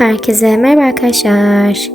Herkese merhaba arkadaşlar.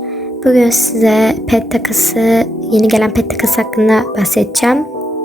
Bugün size pet takısı, yeni gelen pet takısı hakkında bahsedeceğim.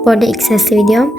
Bu arada ilk sesli videom.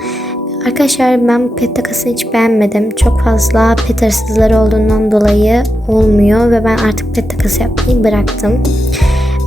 Arkadaşlar ben pet takısını hiç beğenmedim. Çok fazla pet hırsızları olduğundan dolayı olmuyor ve ben artık pet takısı yapmayı bıraktım.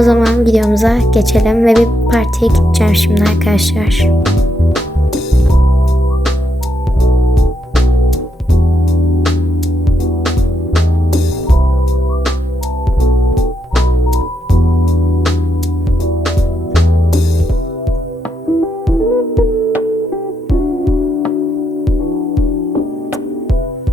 O zaman videomuza geçelim ve bir partiye gideceğim şimdi arkadaşlar.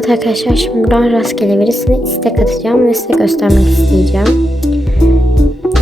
Evet arkadaşlar şimdi buradan rastgele birisine istek atacağım ve size göstermek isteyeceğim.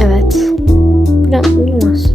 Evet. Buradan olmaz.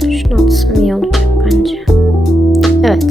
Şunu atsam iyi olacak bence. Evet.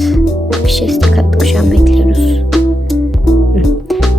Bir şey istek attık şu an bekliyoruz.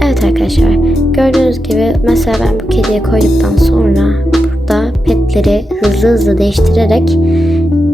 Evet arkadaşlar gördüğünüz gibi mesela ben bu kediye koyduktan sonra burada petleri hızlı hızlı değiştirerek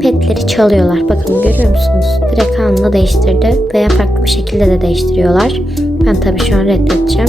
petleri çalıyorlar. Bakın görüyor musunuz? Direkt anında değiştirdi veya farklı bir şekilde de değiştiriyorlar. Ben tabii şu an reddedeceğim.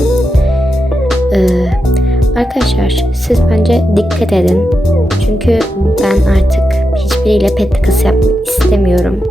Ee, arkadaşlar siz bence dikkat edin. Çünkü ben artık hiçbiriyle pet takısı yapmak istemiyorum.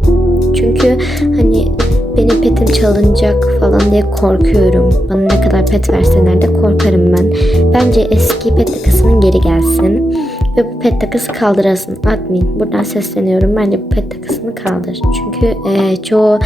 Çünkü hani benim petim çalınacak falan diye korkuyorum. Bana ne kadar pet verseler de korkarım ben. Bence eski pet takısının geri gelsin. Ve bu pet takısı kaldırasın. Admin buradan sesleniyorum. Bence bu pet takısını kaldır. Çünkü e, çoğu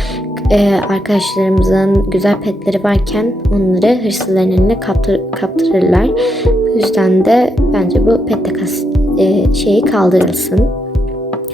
e, arkadaşlarımızın güzel petleri varken onları hırsızların eline kaptır, kaptırırlar. Bu yüzden de bence bu pet takas e, şeyi kaldırılsın.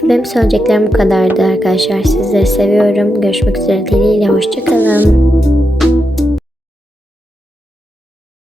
Benim söyleyeceklerim bu kadardı arkadaşlar. Sizleri seviyorum. Görüşmek üzere dileğiyle. Hoşçakalın.